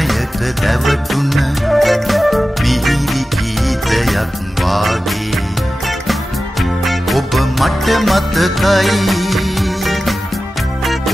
ගීතයක දැවටුන පිහිවි ගීතයක් වාගේ. ඔබ මට මතකයි.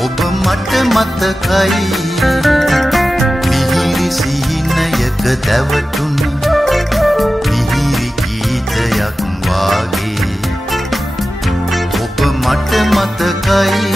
ඔබ මට මතකයි. මිහිරි සිහිනයක දැවටුන මිහිරි ගීතයක් වාගේ. ඔබ මට මතකයි.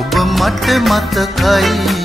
ඔබ මට මතකයි.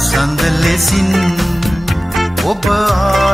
ලසඳ ලෙසින් ඔබ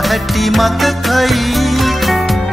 හැටි මතකයි.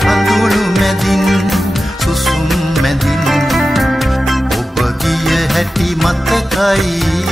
අඳුළු මැදින් සුසුම් මැදින් ඔබ ගිය හැටි මතකයි.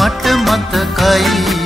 මට මතකයි.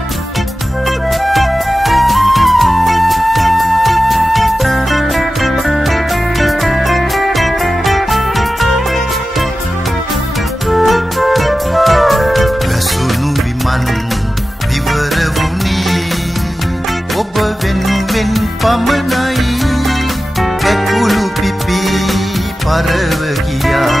පරව ගියා.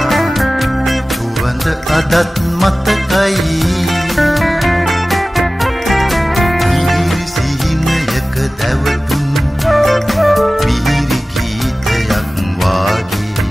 සුවඳ අදත් මතකයි. මිහිරි සිහිනයක දැවතුන් මිහිරි ගීතයක් වාගේ.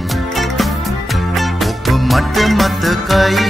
ඔබ මට මතකයි.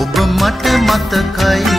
ඔබ මට මතකයි.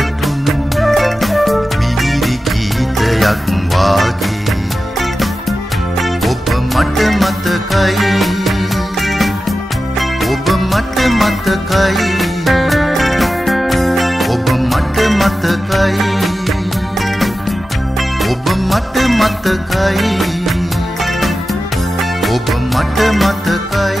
මතකයි.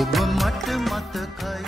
ඔබ මට මතකයි.